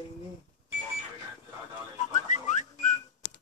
beyni